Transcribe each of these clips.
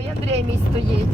Ой, Андрій мій стоїть.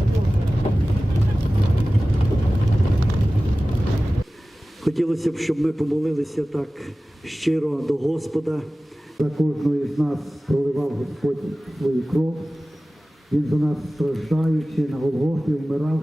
Хотілося б, щоб ми помолилися так щиро до Господа. За кожного з нас проливав Господь свою кров. Він за нас страждаючи на Голгофі, вмирав.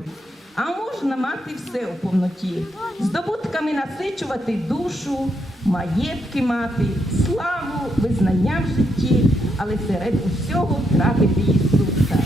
А можна мати все у повноті, здобутками насичувати душу, маєтки мати, славу, визнання в житті, але серед усього втратити Ісуса.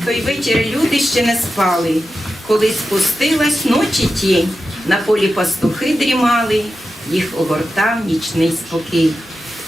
В той вечір люди ще не спали, коли спустилась ночі тінь, на полі пастухи дрімали, їх огортав нічний спокій.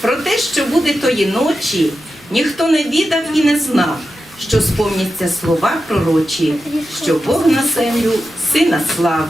Про те, що буде тої ночі, ніхто не відав і не знав, що сповняться слова пророчі, що Бог на землю сина слав.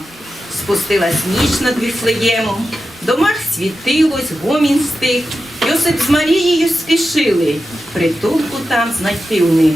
Спустилась ніч над Віфлеємом, домах світилось, гомін стих. Йосип з Марією спішили, притулку там знайти у них.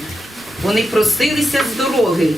Вони просилися з дороги.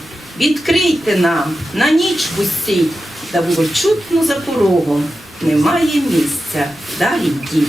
Відкрийте нам, на ніч пустіть. Та було чутно за порогом. Немає місця, далі йдіть.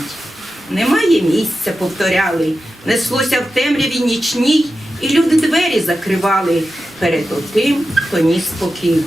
Немає місця, повторяли. Неслося в темряві нічній, і люди двері закривали перед отим, хто ніс спокій.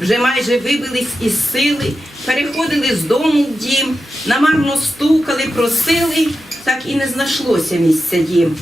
Вже майже вибились із сили, переходили з дому в дім, намарно стукали, просили, так і не знайшлося місця їм.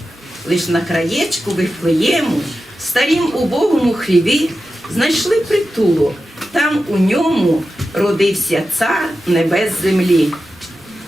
Лиш на краєчку Вифлеєму, старім убогому хліві, знайшли притулок. Там у ньому родився цар небес землі.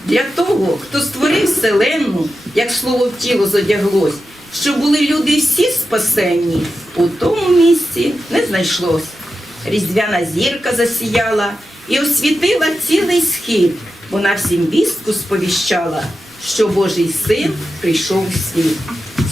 Для того, хто створив вселенну, як слово в тіло зодяглось, щоб були люди всі спасенні, у тому місці не знайшлось. Різдвяна зірка засіяла і освітила цілий схід. Вона всім вістку сповіщала, що Божий син прийшов у світ.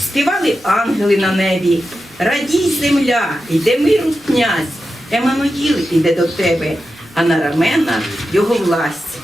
Співали ангели на небі, радій земля, йде миру князь, Еммануїл іде до тебе, а на раменах його власть.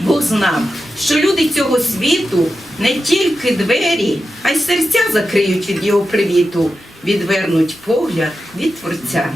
Бог знав, що люди цього світу не тільки двері, а й серця закриють від його привіту, відвернуть погляд від Творця.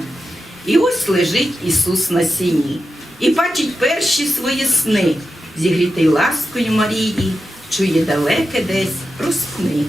І ось лежить Ісус на сіні, і бачить перші свої сни, зігрітий ласкою Марії, чує далеке десь розпни.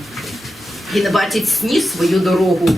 Він бачить сні свою дорогу,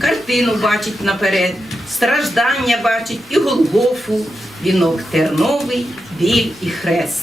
картину бачить наперед, страждання бачить і Голгофу, вінок терновий, біль і хрест.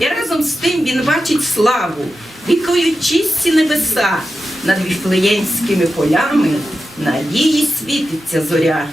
І разом з тим він бачить славу, вікою чисті небеса, над віфлеємськими полями надії світиться зоря.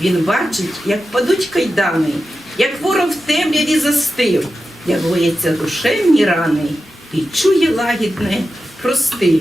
Він бачить, як падуть кайдани, як ворог в темряві застив, як боїться душевні рани, і чує лагідне прости.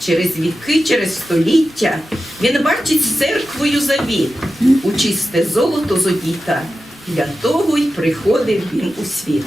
Через віки, через століття він бачить церквою завіт, у чисте золото зодіта. Для того й приходив він у світ.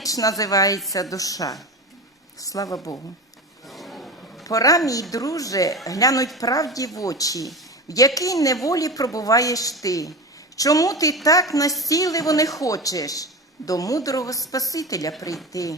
Ніч називається душа. Слава Богу. Пора, мій друже, глянуть правді в очі, в якій неволі пробуваєш ти. Чому ти так настійливо не хочеш до мудрого Спасителя прийти?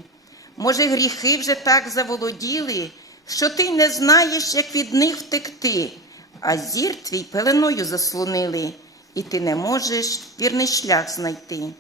Може, гріхи вже так заволоділи, що ти не знаєш, як від них втекти, а зір твій пеленою заслонили, і ти не можеш вірний шлях знайти.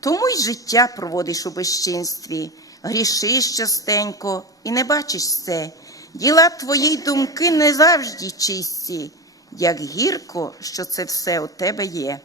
Тому й життя проводиш у безчинстві, грішиш частенько і не бачиш це. Діла твої думки не завжди чисті, як гірко, що це все у тебе є.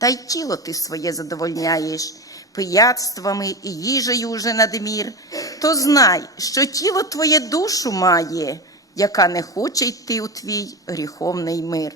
Та й тіло ти своє задовольняєш пияцтвами і їжею уже надмір, то знай, що тіло твоє душу має, яка не хоче йти у твій гріховний мир.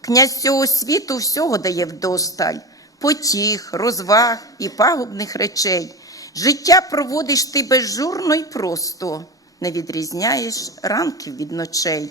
Князь цього світу всього дає вдосталь, потіх, розваг і пагубних речей. Життя проводиш ти безжурно й просто, не відрізняєш ранків від ночей.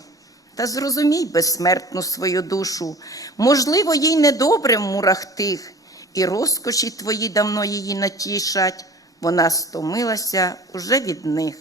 Та зрозумій безсмертну свою душу, можливо, їй недобре в мурах тих, і розкоші твої давно її натішать, вона стомилася уже від них.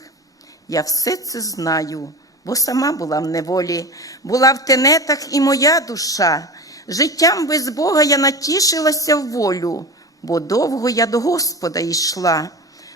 Я все це знаю, бо сама була в неволі, була в тенетах і моя душа. Життям без Бога я натішилася в волю. бо довго я до Господа йшла.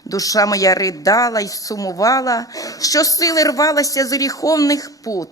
Душа моя ридала й сумувала, що сили рвалася з гріховних пут.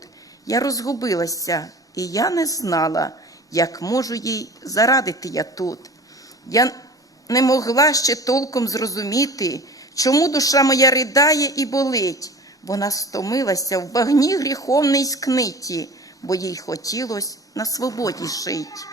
Я розгубилася, і я не знала, як можу їй зарадити я тут. Я не могла ще толком зрозуміти, чому душа моя ридає і болить. Вона стомилася в багні гріховній скниті, бо їй хотілось на свободі жить.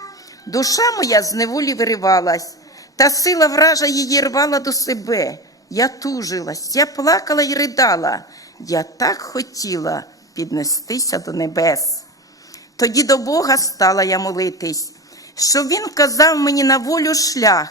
Душа моя з неволі виривалась, та сила вража її рвала до себе. Я тужилась, я плакала й ридала, я так хотіла піднестися до небес. Тоді до Бога стала я молитись, щоб він казав мені на волю шлях.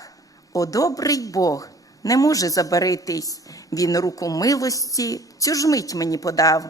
О, добрий Бог не може забаритись. Він руку милості цю ж мить мені подав.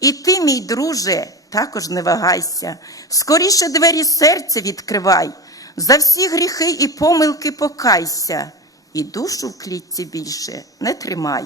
І ти, мій друже, також не вагайся. Скоріше двері серця відкривай, за всі гріхи і помилки покайся, і душу в клітці більше не тримай.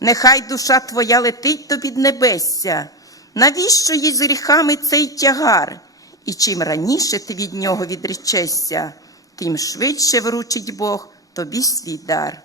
Нехай душа твоя летить до піднебесся. Навіщо їй з гріхами цей тягар? І чим раніше ти від нього відречешся, тим швидше вручить Бог тобі свій дар.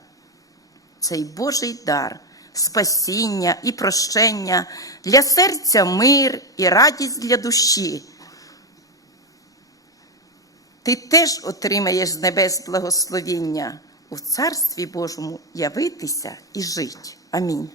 Цей Божий дар, спасіння і прощення для серця мир і радість для душі. Ти теж отримаєш з небес благословіння у Царстві Божому явитися і жить. Амінь.